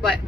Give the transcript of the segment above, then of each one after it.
What?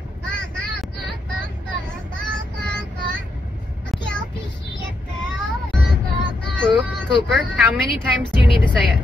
Coop, Cooper, how many times do you need to say it?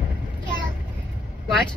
What?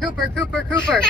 Cooper, Cooper, Cooper.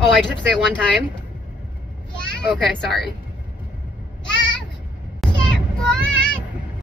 Oh, I just have to say it one time? Okay, sorry.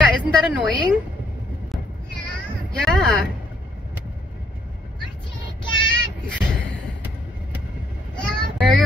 Yeah, isn't that annoying?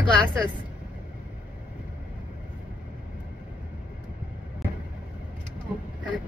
Glasses? Oh, okay.